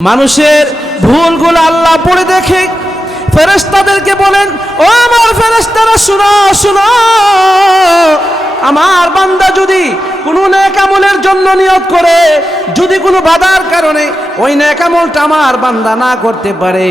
মানুষের ভুলগুলো আল্লাহ পড়ে দেখে। ফেরেশতাদেরকে বলেন, ও আমার ফেরেশতারা, শুনো শুনো। আমার বান্দা যদি কোনো নেক আমলের জন্য নিয়ত করে, যদি কোনো বাধার কারণে ওই নেক আমলটা আমার বান্দা না করতে পারে,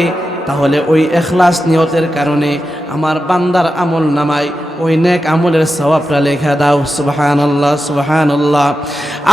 তাহলে ওই এখলাস নিয়তের কারণে আমার বান্দার আমল নামায় ওই নেক আমলের সওয়াবটা লেখা দাও সুবহান আল্লাহ সুবহান আল্লাহ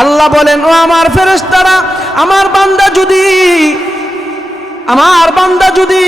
আল্লাহ বলেন, ও আমার ফেরেশতারা, আমার বান্দা যদি, আমার বান্দা যদি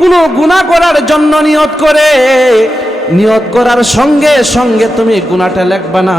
কোনো গুনাহ করার জন্য নিয়ত করে, নিয়ত করার সঙ্গে সঙ্গে তুমি গুনাহটা লিখবা না।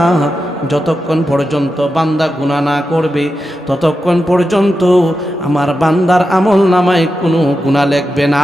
যতক্ষণ পর্যন্ত বান্দা গুনাহ না করবে, ততক্ষণ পর্যন্ত আমার বান্দার আমল নামায় কোনো গুনাহ লিখবে না।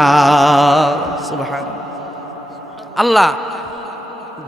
আল্লাহ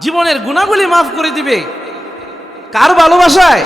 জীবনের গুণাগুলি মাফ করে দিবে। কার ভালোবাসায়?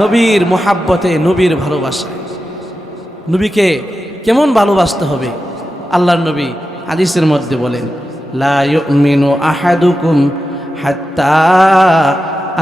নবীর মোহাব্বতে, নবীর ভালোবাসায়। নবীকে কেমন ভালোবাসতে হবে? আল্লাহর নবী হাদিসের মধ্যে বলেন, লা ইউমিনু আহাদুকুম হাত্তা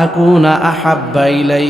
আকুনা আহাব্বা ইলাই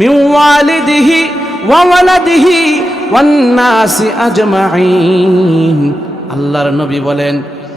মিন ওয়ালিদিহি ওয়া ওয়ালাদিহি ওয়ান নাসি আজমাইন। আল্লাহর নবী বলেন,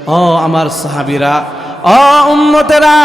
ও আমার সাহাবীরা ও উম্মতেরা,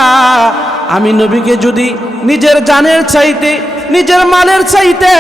আমি নবীকে যদি নিজের জানের চাইতে, নিজের মালের চাইতে,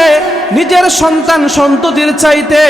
নিজের সন্তান সন্ততির চাইতে,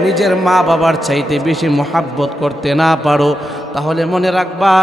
নিজের মা বাবার চাইতে বেশি মোহাব্বত করতে না পারো, তাহলে মনে রাখবা,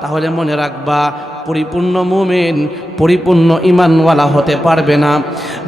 তাহলে মনে রাখবা, পরিপূর্ণ মুমিন, পরিপূর্ণ ইমানওয়ালা হতে পারবে না।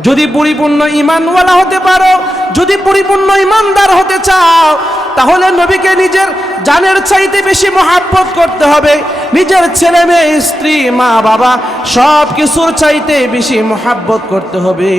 যদি পরিপূর্ণ ইমানওয়ালা হতে পারো, যদি পরিপূর্ণ ইমানদার হতে চাও তাহলে নবীকে নিজের জানের চাইতে বেশি মহাব্বত করতে হবে। নিজের ছেলে মেয়ে, স্ত্রী, মা, বাবা, সব কিছুর চাইতে বেশি মহাব্বত করতে হবে।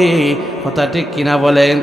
কথা ঠিক কিনা বলেন?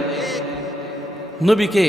নবীকে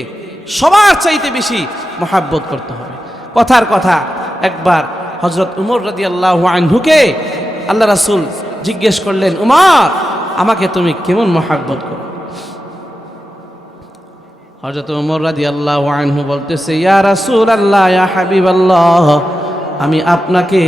সবার চাইতে বেশি মহাব্বত করতে হবে। কথার কথা, একবার হজরত উমর রাজি আল্লাহ আনহুকে আল্লাহ রাসুল জিজ্ঞেস করলেন, উমর, আমাকে তুমি কেমন মহাব্বত করো? হজরত উমর রাজি আল্লাহ আনহু বলতেছে, ইয়া রাসুল আল্লাহ ইয়া হাবিব আল্লাহ আমি আপনাকে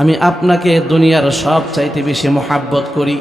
আমি আপনাকে দুনিয়ার সব চাইতে বেশি মহাব্বত করি।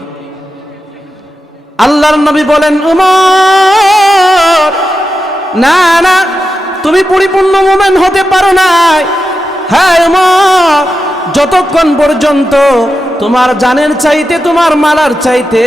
আল্লাহর নবী বলেন, উমর, না না, তুমি পরিপূর্ণ মোমেন হতে পারো নাই। হ্যাঁ উমর, যতক্ষণ পর্যন্ত তোমার জানের চাইতে, তোমার মালার চাইতে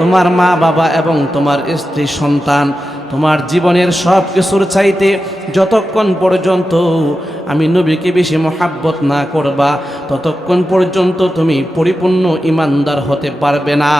তোমার মা বাবা এবং তোমার স্ত্রী সন্তান তোমার জীবনের সব কিছুর চাইতে যতক্ষণ পর্যন্ত আমি নবীকে বেশি মহাব্বত না করবা, ততক্ষণ পর্যন্ত তুমি পরিপূর্ণ ইমানদার হতে পারবে না।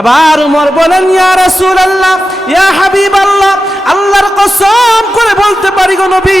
এবার উমর বলেন, ইয়া রাসূলুল্লাহ, ইয়া হাবিবাল্লাহ, আল্লাহর কসম করে বলতে পারি গো নবী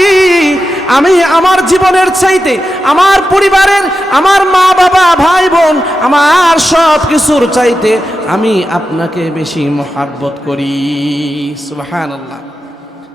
আমি আমার জীবনের চাইতে, আমার পরিবারের, আমার মা বাবা, ভাই বোন, আমার সব কিছুর চাইতে আমি আপনাকে বেশি মহাব্বত করি। সুবহানাল্লাহ।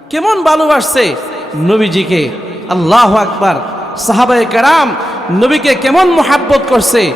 কেমন ভালোবাসছে নবীজিকে? আল্লাহ আকবার। সাহাবায়ে কেরাম নবীকে কেমন মহাব্বত করছে?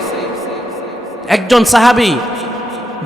একজন সাহাবী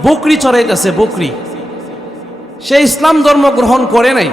বকরি চড়াইতেছে, বকরি। সে ইসলাম ধর্ম গ্রহণ করে নাই।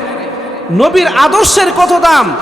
নবীর আদর্শের কত দাম?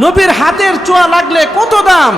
নবীর হাতের চোয়া লাগলে কত দাম?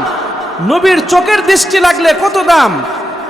নবীর চোখের দৃষ্টি লাগলে কত দাম?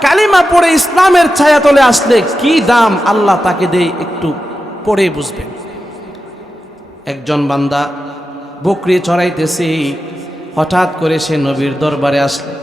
কালিমা পড়ে ইসলামের ছায়াতলে আসলে কি দাম আল্লাহ তাকে দেয় একটু পড়ে বুঝবেন। একজন বান্দা বকরি চড়াইতেছে, হঠাৎ করে সে নবীর দরবারে আসলে।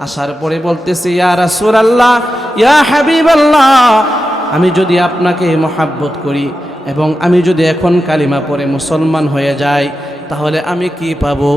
আসার পরে বলতেছে, ইয়া রাসূল আল্লাহ ইয়া হাবিব আল্লাহ আমি যদি আপনাকে মহাব্বত করি এবং আমি যদি এখন কালিমা পরে মুসলমান হয়ে যাই তাহলে আমি কি পাবো?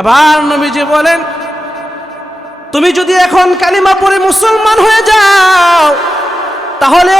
এবার নবীজি বলেন, তুমি যদি এখন কালিমা পরে মুসলমান হয়ে যাও, তাহলে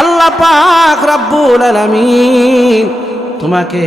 আল্লাহ পাক রাব্বুল আলামিন তোমাকে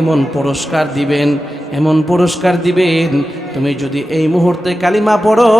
এমন পুরস্কার দিবেন, এমন পুরস্কার দিবেন, তুমি যদি এই মুহূর্তে কালিমা পড়ো,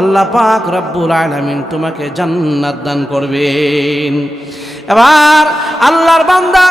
আল্লাহ পাক রব্বুল আলামিন তোমাকে জান্নাত দান করবেন। এবার আল্লাহর বান্দা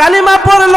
কালিমা পড়ল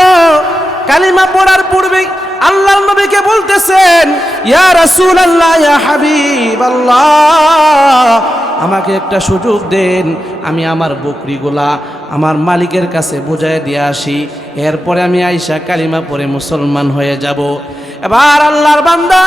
কালিমা পড়ার পূর্বে আল্লাহর নবীকে বলতেছেন, ইয়া রাসূলুল্লাহ, ইয়া হাবিবাল্লাহ, আমাকে একটা সুযোগ দেন, আমি আমার বকরিগুলা আমার মালিকের কাছে বুঝাই দিয়ে আসি। এরপরে আমি আইসা কালিমা পরে মুসলমান হয়ে যাব। এবার আল্লাহর বান্দা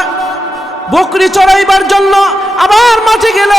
বকরি চড়াইবার জন্য আবার মাঠে গেল।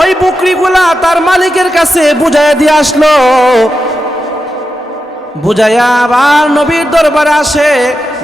ওই বকরিগুলা তার মালিকের কাছে বুঝাই দিয়ে আসলো। বুঝাইয়া আবার নবীর দরবারে আসে।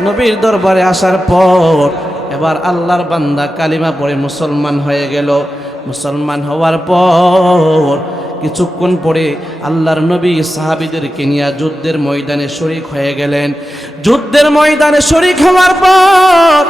নবীর দরবারে আসার পর এবার আল্লাহর বান্দা কালিমা পড়ে মুসলমান হয়ে গেল। মুসলমান হওয়ার পর কিছুক্ষণ পরে আল্লাহর নবী সাহাবিদেরকে নিয়ে যুদ্ধের ময়দানে শরিক হয়ে গেলেন। যুদ্ধের ময়দানে শরিক হওয়ার পর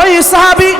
ওই সাহাবি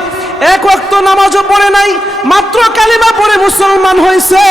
এক ওয়াক্ত নামাজও পড়ে নাই, মাত্র কালিমা পড়ে মুসলমান হয়েছে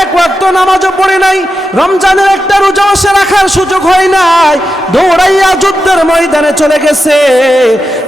এক ওয়াক্ত নামাজও পড়ে নাই, রমজানের একটা রোজা সে রাখার সুযোগ হয় নাই। দৌড়াইয়া যুদ্ধের ময়দানে চলে গেছে।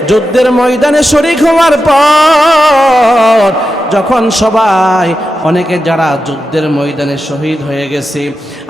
যুদ্ধের ময়দানে শরিক হওয়ার পর যখন সবাই, অনেকে যারা যুদ্ধের ময়দানে শহীদ হয়ে গেছে,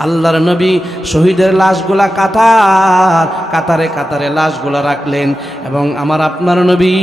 আল্লাহর নবী শহীদের লাশগুলা কাতার, কাতারে কাতারে লাশগুলা রাখলেন এবং আমার আপনার নবী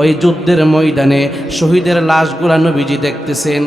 ওই যুদ্ধের ময়দানে শহীদের লাশগুলা নবীজি দেখতেছেন।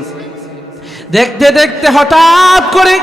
দেখতে দেখতে হঠাৎ করে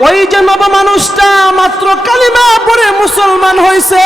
ওই যে নব মানুষটা মাত্র কালিমা পড়ে মুসলমান হয়েছে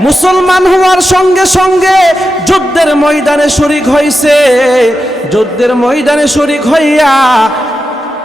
মুসলমান হওয়ার সঙ্গে সঙ্গে যুদ্ধের ময়দানে শরিক হয়েছে যুদ্ধের ময়দানে শরিক হইয়া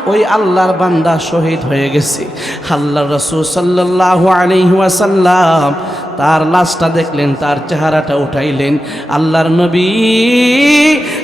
ওই আল্লাহর বান্দা শহীদ হয়ে গেছে। আল্লাহ রসুল সাল্লাহ আলহিহাসাল্লাম তার লাশটা দেখলেন, তার চেহারাটা উঠাইলেন। আল্লাহর নবী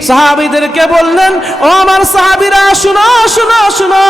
সাহাবিদেরকে বললেন, ও আমার সাহাবিরা, শুনো শুনো শুনো।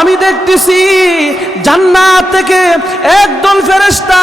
আমি দেখতেছি জান্নাত থেকে একদল ফেরেশতা,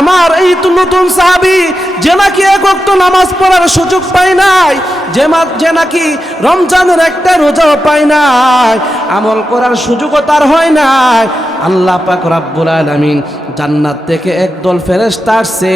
আমার এই তো নতুন সাহাবি, যে নাকি এক ওয়াক্ত নামাজ পড়ার সুযোগ পায় নাই, যে যে নাকি রমজানের একটা রোজাও পায় নাই, আমল করার সুযোগও তার হয় নাই আল্লাহ পাক রাব্বুল আলামিন জান্নাত থেকে একদল ফেরেশতা আসছে।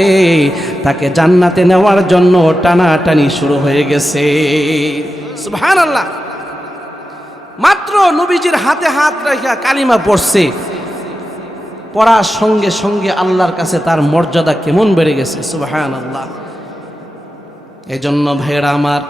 তাকে জান্নাতে নেওয়ার জন্য টানাটানি শুরু হয়ে গেছে। সুবহানাল্লাহ। মাত্র নবীজির হাতে হাত রাখা কালিমা পড়ছে। পড়ার সঙ্গে সঙ্গে আল্লাহর কাছে তার মর্যাদা কেমন বেড়ে গেছে সুবাহান আল্লাহ এই জন্য ভাইয়েরা আমার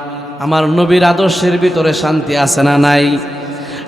আমার নবীর আদর্শের ভিতরে শান্তি আছে না নাই?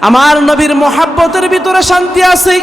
আমার নবীর মহাব্বতের ভিতরে শান্তি আছে?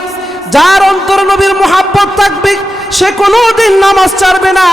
যার অন্তর নবীর মোহাব্বত থাকবে, সে কোনোদিন নামাজ ছাড়বে না।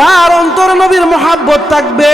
যার অন্তর নবীর মহাব্বত থাকবে,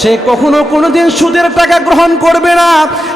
সে কখনো কোনোদিন সুদের টাকা গ্রহণ করবে না।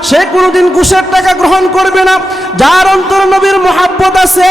সে কোনোদিন ঘুষের টাকা গ্রহণ করবে না। যার অন্তর নবীর মহাব্বত আছে,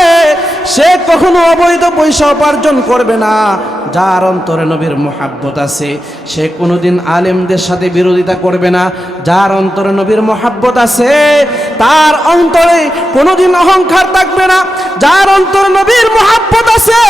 সে কখনো অবৈধ পয়সা উপার্জন করবে না। যার অন্তরে নবীর মহাব্বত আছে, সে কোনোদিন আলেমদের সাথে বিরোধিতা করবে না। যার অন্তরে নবীর মহাব্বত আছে, তার অন্তরে কোনোদিন অহংকার থাকবে না। যার অন্তরে নবীর মহাব্বত আছে,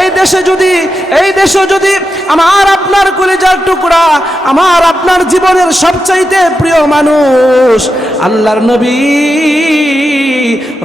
এই দেশে যদি, এই দেশে যদি আমার আপনার কলেজার টুকরা, আমার আপনার জীবনের সবচাইতে প্রিয় মানুষ, আল্লাহর নবী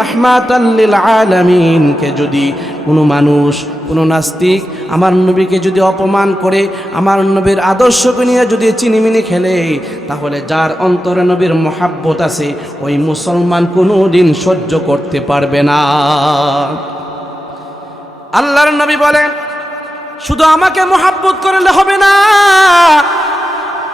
রহমাতাল্লিল আলামিনকে যদি কোনো মানুষ, কোনো নাস্তিক আমার নবীকে যদি অপমান করে, আমার নবীর আদর্শকে নিয়ে যদি চিনিমিনি খেলে, তাহলে যার অন্তরে নবীর মহাব্বত আছে, ওই মুসলমান কোনো দিন সহ্য করতে পারবে না। আল্লাহর নবী বলেন, শুধু আমাকে মহাব্বত করলে হবে না।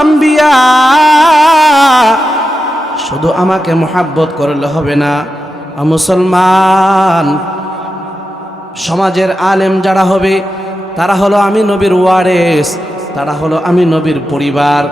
আম্বিয়া। শুধু আমাকে মহাব্বত করলে হবে না। মুসলমান। সমাজের আলেম যারা হবে, তারা হলো আমি নবীর ওয়ারেস, তারা হলো আমি নবীর পরিবার।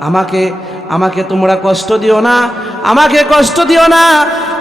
আমাকে আমাকে তোমরা কষ্ট দিও না, আমাকে কষ্ট দিও না।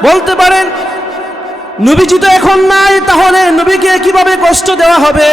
বলতে পারেন, নবীজি তো এখন নাই, তাহলে নবীকে কীভাবে কষ্ট দেওয়া হবে?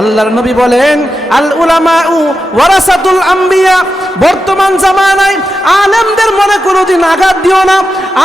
আল্লাহর নবী বলেন, আল উলামা উ ওয়ারাসাতুল আম্বিয়া। বর্তমান জামানায় আলেমদের মনে কোনোদিন আঘাত দিও না,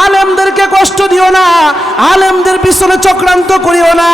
আলেমদেরকে কষ্ট দিও না, আলেমদের পিছনে চক্রান্ত করিও না।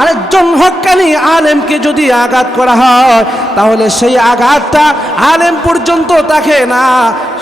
আরেকজন হক্কানি আলেমকে যদি আঘাত করা হয়, তাহলে সেই আঘাতটা আলেম পর্যন্ত থাকে না,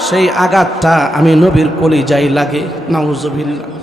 সেই আঘাতটা আমি নবীর কলিজাই লাগে, নাউজুবিল্লাহ।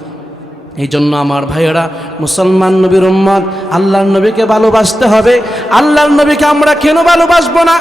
এই জন্য আমার ভাইয়েরা, মুসলমান নবীর উম্মত, আল্লাহর নবীকে ভালোবাসতে হবে। আল্লাহর নবীকে আমরা কেন ভালোবাসবো না?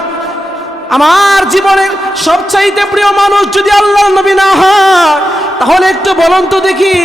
আমার জীবনের সবচাইতে প্রিয় মানুষ যদি আল্লাহর নবী না হয়, তাহলে একটু বলুন তো দেখি,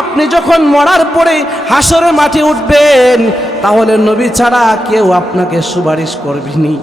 আপনি যখন মরার পরে হাসরের মাঠে উঠবেন, তাহলে নবী ছাড়া কেউ আপনাকে সুপারিশ করবেনি।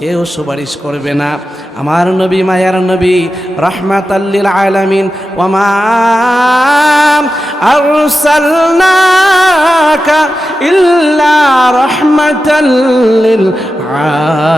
কেউ সুপারিশ করবে না। আমার নবী, মায়ার নবী রহমাতাল্লিল আলামিন, ওমা আরসালনাকা ইল্লা রহমাতাল্লিল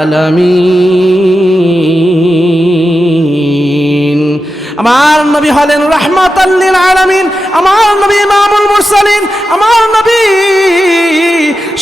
আলামিন। আমার নবী হলেন রহমাতাল্লিল আলামিন। আমার নবী ইমামুল মুরসালিন। আমার নবী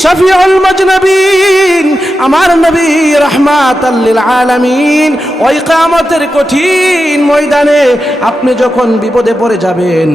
শফিউল মজনবিন, আমার নবী রহমাতাল্লিল আলামিন, ওই কিয়ামতের কঠিন ময়দানে আপনি যখন বিপদে পড়ে যাবেন,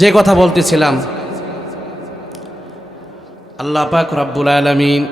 যে কথা বলতেছিলাম, আল্লাহ পাক রব্বুল আলামিন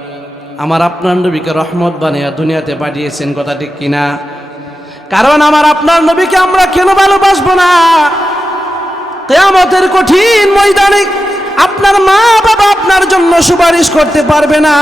আমার আপনার নবীকে রহমত বানিয়ে দুনিয়াতে পাঠিয়েছেন, কথা কিনা? কারণ আমার আপনার নবীকে আমরা কেন ভালোবাসবো না? কেয়ামতের কঠিন ময়দানে আপনার মা বাবা আপনার জন্য সুপারিশ করতে পারবে না।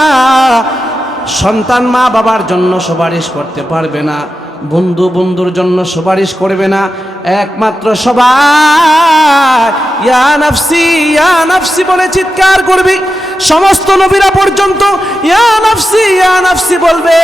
সন্তান মা বাবার জন্য সুপারিশ করতে পারবে না। বন্ধু বন্ধুর জন্য সুপারিশ করবে না। একমাত্র সবাই। ইয়া নাফসি ইয়া নাফসি বলে চিৎকার করবে। সমস্ত নবীরা পর্যন্ত ইয়া নাফসি ইয়া নাফসি বলবে।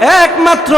একমাত্র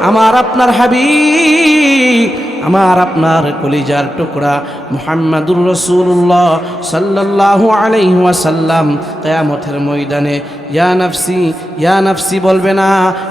আমার আপনার হাবিব। আমার আপনার কলিজার টুকরা মুহাম্মাদুর রসুল্লাহ সাল্লাল্লাহু আলাইহি ওয়াসাল্লাম কিয়ামতের ময়দানে, ইয়া নাফসি ইয়া নাফসি বলবে না,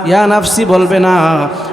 ইয়া নাফসি বলবে না।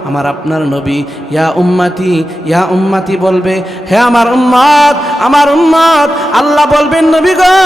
আমার আপনার নবী, ইয়া উম্মাতি ইয়া উম্মাতি বলবে, হে আমার উম্মাদ আমার উম্মাদ আল্লাহ বলবেন, নবী গো,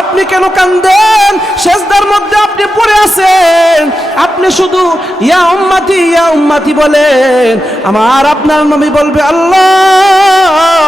আপনি কেন কান্দেন? শেষদার মধ্যে আপনি পড়ে আছেন। আপনি শুধু, ইয়া উম্মাতি ইয়া উম্মাতি বলেন। আমার আপনার নবী বলবে, আল্লাহ,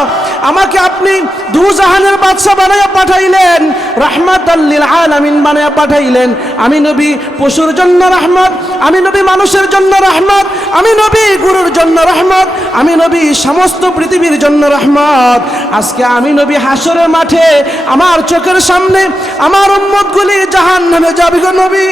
আমাকে আপনি দু জাহানের বাদশা বানাইয়া পাঠাইলেন রহমত আল্লিল আলামিন বানাইয়া পাঠাইলেন। আমি নবী পশুর জন্য রহমত, আমি নবী মানুষের জন্য রহমত, আমি নবী গুরুর জন্য রহমত, আমি নবী সমস্ত পৃথিবীর জন্য রহমত। আজকে আমি নবী হাসরের মাঠে, আমার চোখের সামনে, আমার উম্মতগুলি জাহান নামে যাবে গো নবী।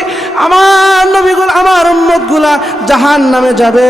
আমার নবীগুলো, আমার উম্মতগুলা জাহান নামে যাবে।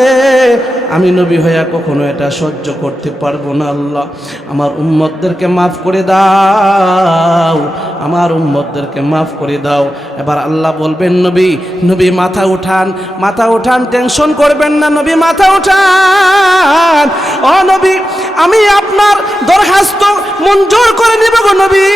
আমি নবী হইয়া কখনো এটা সহ্য করতে পারব না, আল্লাহ। আমার উম্মতদেরকে মাফ করে দাও, আমার উম্মতদেরকে মাফ করে দাও। এবার আল্লাহ বলবেন, নবী নবী মাথা উঠান মাথা উঠান, টেনশন করবেন না, নবী মাথা উঠান। ও নবী, আমি আপনার দরখাস্ত মঞ্জুর করে নিব গো নবী।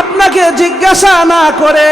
আপনাকে জিজ্ঞাসা না করে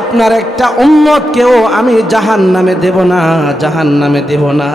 আপনার একটা উম্মতকেও আমি জাহান নামে দেব না জাহান নামে দেব না।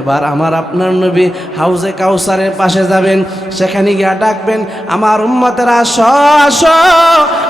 এবার আমার আপনার নবী হাউজে কাউসারের পাশে যাবেন, সেখানে গিয়া ডাকবেন, আমার উম্মতেরা আসো আসো,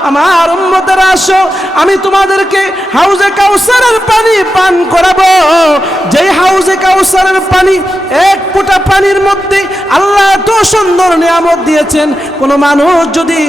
আমার উম্মতেরা আসো, আমি তোমাদেরকে হাউজে কাউসারের পানি পান করাবো। যেই হাউজে কাউসারের পানি এক ফোঁটা পানির মধ্যে আল্লাহ এত সুন্দর নিয়ামত দিয়েছেন, কোনো মানুষ যদি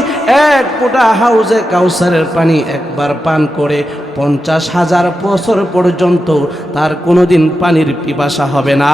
এক ফোঁটা হাউজে কাউসারের পানি একবার পান করে পঞ্চাশ হাজার বছর পর্যন্ত, তার কোনোদিন পানির পিপাসা হবে না।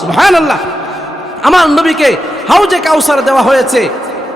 সুবহানাল্লাহ। আমার নবীকে হাউজে কাউসার দেওয়া হয়েছে।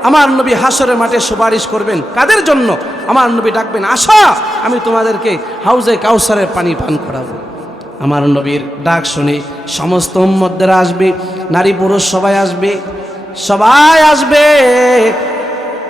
আমার নবী হাসরের মাঠে সুপারিশ করবেন। কাদের জন্য? আমার নবী ডাকবেন, আশা, আমি তোমাদেরকে হাউজে কাউসারের পানি পান করাবো। আমার নবীর ডাক শুনে, সমস্ত উম্মতদের আসবে, নারী পুরুষ সবাই আসবে সবাই আসবে।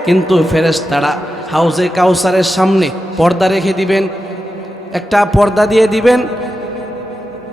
কিন্তু ফেরেশতারা হাউজে কাউসারের সামনে পর্দা রেখে দিবেন, একটা পর্দা দিয়ে দিবেন।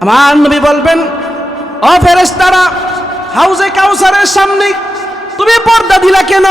আমার নবী বলবেন, ও ফেরেশতারা, হাউজে কাউসারের সামনে তুমি পর্দা দিলা কেন?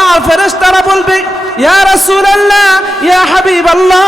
আর ফেরেশতারা বলবে, ইয়া রাসূলুল্লাহ, ইয়া হাবিবাল্লাহ,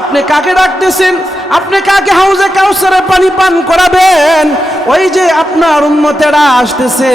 আপনি কাকে ডাকতেছেন? আপনি কাকে হাউজে কাউসারে পানি পান করাবেন? ওই যে আপনার উন্মতেরা আসতেছে,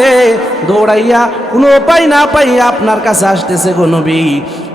দৌড়াইয়া কোনো উপায় না পাইয়া আপনার কাছে আসতেছে গো নবী।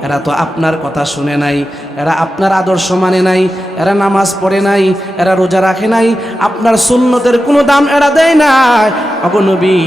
এরা তো আপনার কথা শুনে নাই, এরা আপনার আদর্শ মানে নাই, এরা নামাজ পড়ে নাই, এরা রোজা রাখে নাই, আপনার সুন্নতের কোনো দাম এরা দেয় নাই অগো নবী,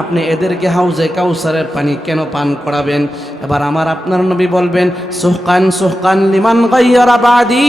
আপনি এদেরকে হাউজে কাউসারের পানি কেন পান করাবেন? এবার আমার আপনার নবী বলবেন, সুহকান সুহকান লিমান গাইয়ারা বাদি।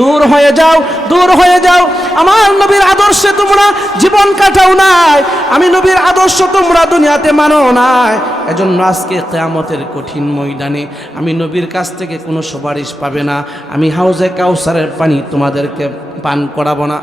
দূর হয়ে যাও, দূর হয়ে যাও। আমার নবীর আদর্শে তোমরা জীবন কাটাও নাই। আমি নবীর আদর্শ তোমরা দুনিয়াতে মানো নাই। এজন্য আজকে কেয়ামতের কঠিন ময়দানে আমি নবীর কাছ থেকে কোনো সুপারিশ পাবে না। আমি হাউজে কাউসারের পানি তোমাদেরকে পান করাবো না।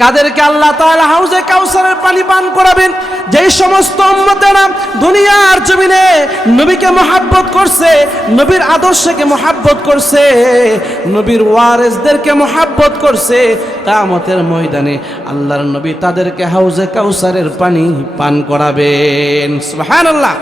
কাদেরকে আল্লাহ তাআলা হাউজে কাউসারের পানি পান করাবেন। যেই সমস্ত উম্মতেরা দুনিয়ার জমিনে নবীকে মহাব্বত করছে, নবীর আদর্শকে মহাব্বত করছে, নবীর ওয়ারেসদেরকে মহাব্বত করছে কামতের ময়দানে আল্লাহর নবী তাদেরকে হাউজে কাউসারের পানি পান করাবেন। সুবহানাল্লাহ।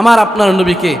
আমার আপনার নবীকে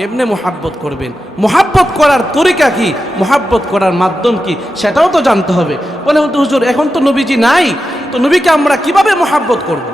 কেমনে মোহাব্বত করবেন? মোহাব্বত করার তরিকা কি? মোহাব্বত করার মাধ্যম কি? সেটাও তো জানতে হবে। বলে তো হুজুর, এখন তো নবীজি নাই, তো নবীকে আমরা কীভাবে মোহাব্বত করব?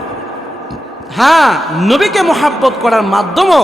হ্যাঁ নবীকে মোহাব্বত করার মাধ্যমও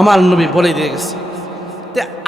আমার নবী বলে দিয়ে গেছে।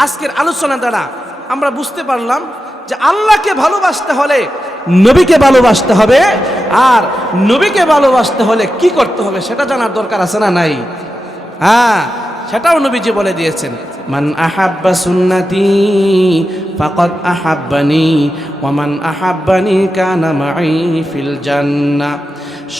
আজকের আলোচনা দ্বারা আমরা বুঝতে পারলাম যে আল্লাহকে ভালোবাসতে হলে নবীকে ভালোবাসতে হবে, আর নবীকে ভালোবাসতে হলে কি করতে হবে সেটা জানার দরকার আছে না নাই? হ্যাঁ সেটাও নবীজি বলে দিয়েছেন। মান আহাব্বা সুন্নতি ফাকাদ আহাব্বানি ওয়ামান আহাব্বানি কানা মাই ফিল জান্নাহ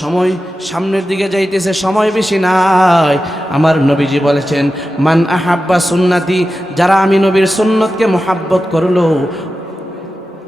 সময় সামনের দিকে যাইতেছে, সময় বেশি নাই। আমার নবীজি বলেছেন, মান আহাব্বা সুন্নাতি, যারা আমি নবীর সুন্নতকে মোহাব্বত করল,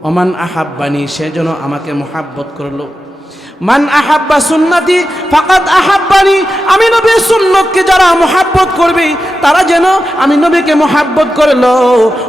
ওমান আহাব্বানি, সে যেন আমাকে মোহাব্বত করল। মান আহাব্বা সুন্নতি ফাকাত আহাব্বানি, আমি নবীর সুন্নতকে যারা মোহাব্বত করবে, তারা যেন আমি নবীকে মোহাব্বত করল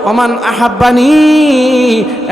ওমান আহাব্বানি,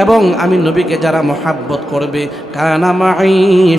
এবং আমি নবীকে যারা মোহাব্বত করবে, কানা মাই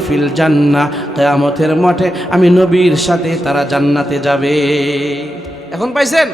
ফিল জান্নাহ, কিয়ামতের মাঠে আমি নবীর সাথে তারা জান্নাতে যাবে। এখন পাইছেন?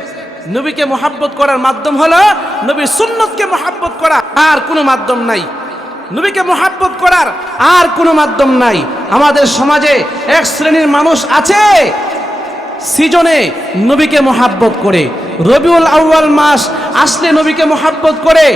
নবীকে মোহাব্বত করার মাধ্যম হলো নবীর সুন্নতকে মোহাব্বত করা। আর কোনো মাধ্যম নাই। নবীকে মোহাব্বত করার আর কোনো মাধ্যম নাই। আমাদের সমাজে এক শ্রেণির মানুষ আছে, সিজনে নবীকে মোহাব্বত করে। রবিউল আউয়াল মাস আসলে নবীকে মোহাব্বত করে,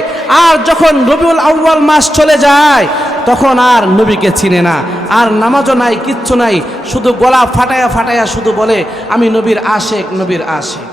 আর যখন রবিউল আউয়াল মাস চলে যায়, তখন আর নবীকে চিনে না। আর নামাজও নাই, কিচ্ছু নাই, শুধু গলা ফাটায়া ফাটায়া শুধু বলে, আমি নবীর আশেক নবীর আশেক।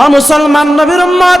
অ মুসলমান নবীর উম্মত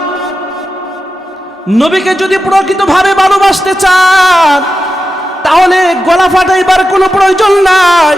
নবীকে যদি প্রকৃতভাবে ভালোবাসতে চান, তাহলে গলা ফাটাইবার কোনো প্রয়োজন নাই।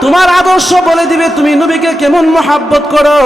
তোমার আদর্শ বলে দিবে, তুমি নবীকে কেমন মহাব্বত করো?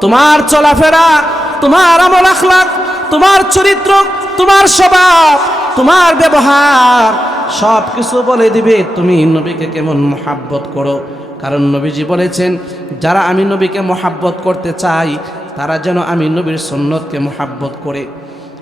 তোমার চলাফেরা, তোমার আমল আখলাক, তোমার চরিত্র, তোমার স্বভাব, তোমার ব্যবহার সব কিছু বলে দিবে, তুমি নবীকে কেমন মহাব্বত করো? কারণ নবীজি বলেছেন, যারা আমি নবীকে মহাব্বত করতে চাই তারা যেন আমি নবীর সন্ন্যতকে মহাব্বত করে।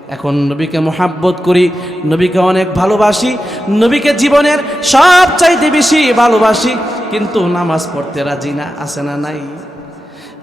এখন নবীকে মহাব্বত করি, নবীকে অনেক ভালোবাসি, নবীকে জীবনের সব চাইতে বেশি ভালোবাসি, কিন্তু নামাজ পড়তে রাজি না, আছে না নাই?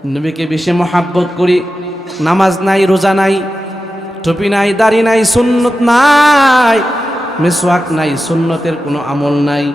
নবীকে বেশি মহাব্বত করি, নামাজ নাই, রোজা নাই, টুপি নাই, দাড়ি নাই, সুন্নত নাই, মেসওয়াক নাই, সুন্নতের কোনো আমল নাই।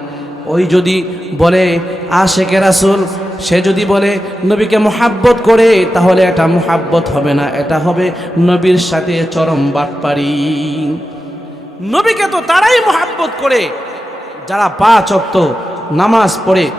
ওই যদি বলে, আশেকে রাসুল সে যদি বলে, নবীকে মোহাব্বত করে, তাহলে এটা মোহাব্বত হবে না, এটা হবে নবীর সাথে চরম বাটপারি। নবীকে তো তারাই মোহাব্বত করে। যারা পাঁচ অক্ত নামাজ পড়ে,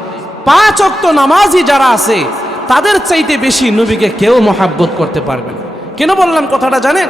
পাঁচ অক্ত নামাজই যারা আছে, তাদের চাইতে বেশি নবীকে কেউ মোহাব্বত করতে পারবে না। কেন বললাম কথাটা জানেন?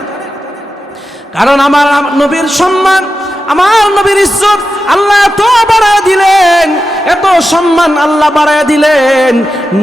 কারণ আমার নবীর সম্মান আমার নবীর ইজ্জত আল্লাহ এত বাড়ায় দিলেন, এত সম্মান আল্লাহ বাড়ায় দিলেন।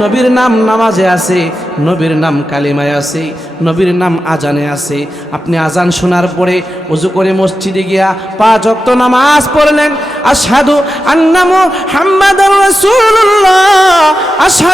নবীর নাম নামাজে আছে, নবীর নাম কালিমায় আছে, নবীর নাম আজানে আছে। আপনি আজান শোনার পরে উজু করে মসজিদে গিয়া পাঁচ অক্ত নামাজ পড়লেন। আশহাদু আন্না মুহাম্মাদুর রাসূলুল্লাহ। আন্না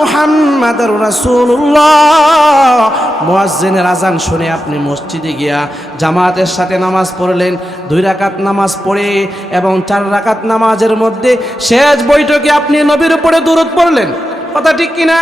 মুহাম্মাদুর রাসূলুল্লাহ। মুয়াজ্জিনের আজান শুনে আপনি মসজিদে গিয়া জামাতের সাথে নামাজ পড়লেন, দুই রাকাত নামাজ পড়ে এবং চার রাকাত নামাজের মধ্যে শেষ বৈঠকে আপনি নবীর উপরে দূরত পড়লেন। কথা ঠিক কিনা?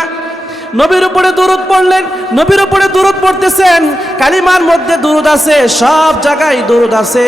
নবীর উপরে দূরত পড়লেন, নবীর উপরে দূরত পড়তেছেন, কালিমার মধ্যে দূরত আছে, সব জায়গায় দূরত আছে।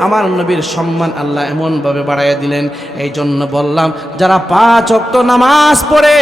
আমার নবীর সম্মান আল্লাহ এমনভাবে বাড়াইয়া দিলেন এই জন্য বললাম, যারা পাঁচ অক্ত নামাজ পড়ে,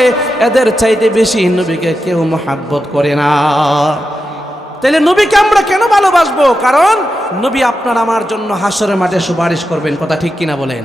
এদের চাইতে বেশি নবীকে কেউ মহাব্বত করে না। তাহলে নবীকে আমরা কেন ভালোবাসবো? কারণ নবী আপনার আমার জন্য হাসরের মাঠে সুপারিশ করবেন, কথা ঠিক কিনা বলেন?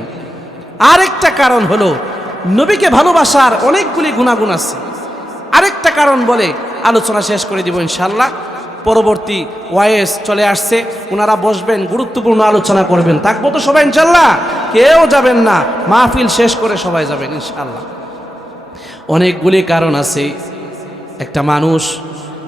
আরেকটা কারণ হলো, নবীকে ভালোবাসার অনেকগুলি গুণাগুণ আছে। আরেকটা কারণ বলে আলোচনা শেষ করে দিব ইনশাল্লাহ পরবর্তী ওয়াইস চলে আসছে ওনারা বসবেন, গুরুত্বপূর্ণ আলোচনা করবেন। থাকব তো সবাই ইনশাল্লাহ কেউ যাবেন না। মাহফিল শেষ করে সবাই যাবেন ইনশাল্লাহ অনেকগুলি কারণ আছে। একটা মানুষ,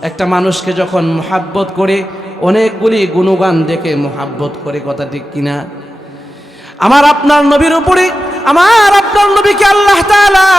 একটা মানুষকে যখন মোহাব্বত করে, অনেকগুলি গুণগান দেখে মোহাব্বত করে, কথা ঠিক কিনা? আমার আপনার নবীর উপরে আমার আপনার নবীকে আল্লাহ তালা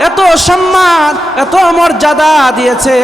এত সম্মান এত মর্যাদা দিয়েছে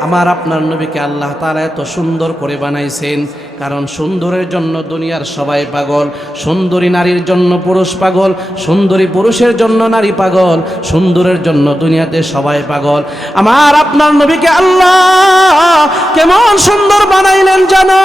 আমার আপনার নবীকে আল্লাহ তাআলা এত সুন্দর করে বানাইছেন। কারণ সুন্দরের জন্য দুনিয়ার সবাই পাগল, সুন্দরী নারীর জন্য পুরুষ পাগল, সুন্দরী পুরুষের জন্য নারী পাগল, সুন্দরের জন্য দুনিয়াতে সবাই পাগল। আমার আপনার নবীকে আল্লাহ কেমন সুন্দর বানাইলেন জানো?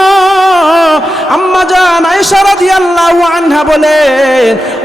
আম্মা জান আয়েশা রাদিয়াল্লাহু আনহা বলে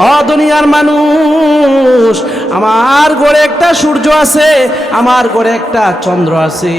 ও দুনিয়ার মানুষ আমার ঘরে একটা সূর্য আছে আমার ঘরে একটা চন্দ্র আছে।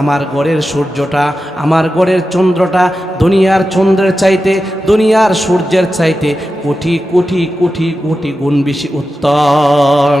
আমার গড়ের সূর্যটা, আমার গড়ের চন্দ্রটা দুনিয়ার চন্দ্রের চাইতে, দুনিয়ার সূর্যের চাইতে কোটি কোটি কোটি কোটি গুণ বেশি উত্তম।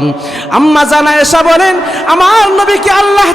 আম্মা জানা এসা বলেন, আমার নবীকে আল্লাহ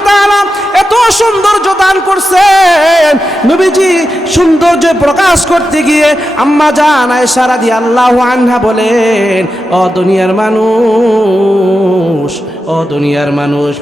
এত সৌন্দর্য দান করছেন। নবীজি সৌন্দর্য প্রকাশ করতে গিয়ে আম্মা জান আয়েশা রাদিয়াল্লাহু আনহা বলেন ও দুনিয়ার মানুষ ও দুনিয়ার মানুষ।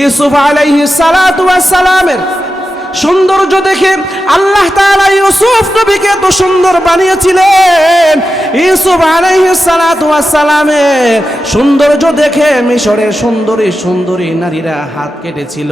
ইউসুফ আলাইহিস সালাতু সালামের সৌন্দর্য দেখে আল্লাহ তাআলা ইউসুফ নবীকে এত সুন্দর বানিয়েছিলেন। ইউসুফ আলাইহিস সালাতু সালামের সৌন্দর্য দেখে মিশরের সুন্দরী সুন্দরী নারীরা হাত কেটেছিল।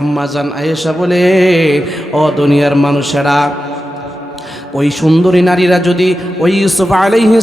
আম্মাজান আয়েশা বলে, ও দুনিয়ার মানুষেরা ওই সুন্দরী নারীরা যদি ওই ইউসুফ আলাইহি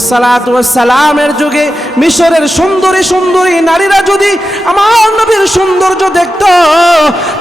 সালামের যুগে মিশরের সুন্দরী সুন্দরী নারীরা যদি আমার নবীর সৌন্দর্য দেখত,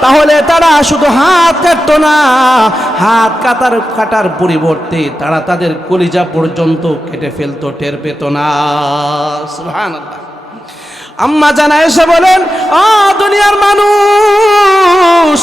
তাহলে তারা শুধু হাত কাটতো না, হাত কাটার কাটার পরিবর্তে তারা তাদের কলিজা পর্যন্ত কেটে ফেলতো, টের পেত না। সুবহানাল্লাহ। আম্মা জানা এসে বলেন ও দুনিয়ার মানুষ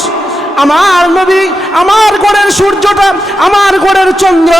আমার নবী, আমার ঘরের সূর্যটা, আমার ঘরের চন্দ্র।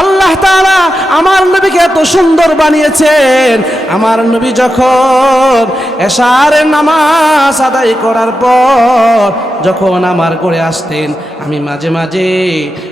আল্লাহ তাআলা আমার নবীকে এত সুন্দর বানিয়েছেন। আমার নবী যখন এশারের নামাজ আদায় করার পর যখন আমার ঘরে আসতেন, আমি মাঝে মাঝে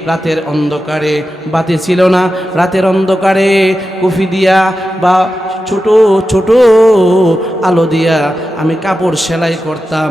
রাতের অন্ধকারে বাতি ছিল না। রাতের অন্ধকারে কুফি দিয়া বা ছোট ছোট আলো দিয়া আমি কাপড় সেলাই করতাম।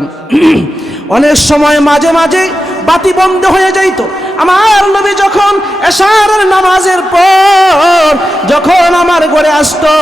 অনেক সময় মাঝে মাঝে বাতি বন্ধ হয়ে যাইত। আমার নবী যখন এশারের নামাজের পর যখন আমার ঘরে আসতো,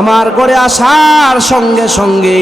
আমার ঘরে আসার সঙ্গে সঙ্গে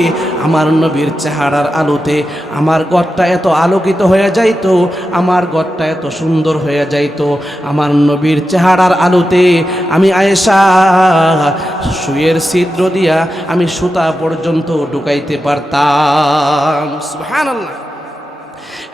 আমার নবীর চেহারার আলোতে আমার ঘরটা এত আলোকিত হয়ে যাইত, আমার ঘরটা এত সুন্দর হয়ে যাইত। আমার নবীর চেহারার আলোতে আমি আয়েশা সুয়ের ছিদ্র দিয়া আমি সুতা পর্যন্ত ঢুকাইতে পারতাম। সুবহানাল্লাহ।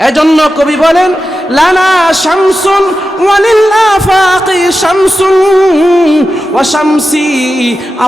এজন্য কবি বলেন, লানা শামসুন ওয়ালিল আফাকি শামসুন ওয়া শামসি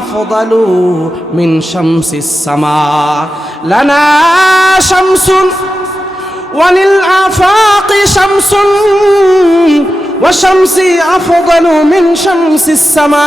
আফদালু মিন শামসিস সামা। লানা শামসুন ওয়ালিল আফাকি শামসুন وشمسي أفضل من شمس السماء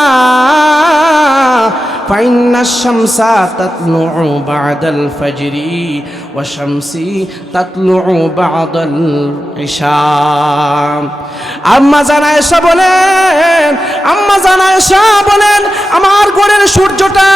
فإن الشمس تطلع بعد الفجر وشمسي تطلع بعد العشاء আম্মা জানা এসা বলেন আম্মা জানা এসা বলেন আমার ঘরের সূর্যটা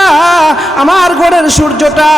আমার ঘরের সূর্যটা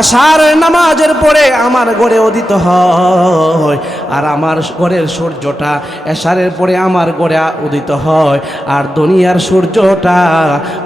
এশার নামাজের পরে আমার ঘরে উদিত হয় আর আমার ঘরের সূর্যটা এশারের পরে আমার ঘরে উদিত হয় আর দুনিয়ার সূর্যটা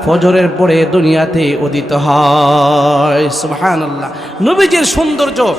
ফজরের পরে দুনিয়াতে উদিত হয়। সুবহানাল্লাহ। নবীজির সৌন্দর্য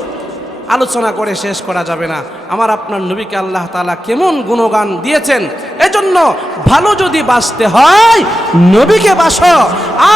আলোচনা করে শেষ করা যাবে না। আমার আপনার নবীকে আল্লাহ তাআলা কেমন গুণগান দিয়েছেন, এজন্য ভালো যদি বাঁচতে হয়, নবীকে বাসো।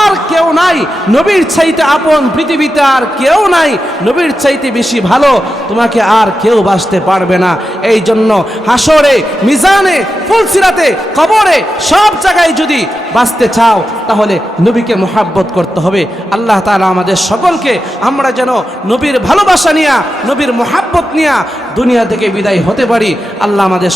আর কেউ নাই, নবীর চাইতে আপন পৃথিবীতে আর কেউ নাই, নবীর চাইতে বেশি ভালো, তোমাকে আর কেউ বাঁচতে পারবে না। এই জন্য হাসরে, মিজানে, ফুলসিরাতে, কবরে, সব জায়গায় যদি বাঁচতে চাও, তাহলে নবীকে মোহাব্বত করতে হবে। আল্লাহ তাআলা আমাদের সকলকে আমরা যেন নবীর ভালোবাসা নিয়া, নবীর মোহাব্বত নিয়া দুনিয়া থেকে বিদায় হতে পারি। আল্লাহ আমাদের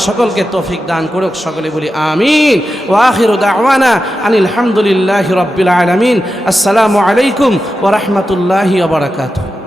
সকলকে তৌফিক দান করুক, সকলে বলি আমিন। ও আখির দাওয়ানা আনিল হামদুলিল্লাহ রব্বিল আলামিন। আসসালামু আলাইকুম ওয়া রাহমাতুল্লাহি ওয়া বারাকাতুহু।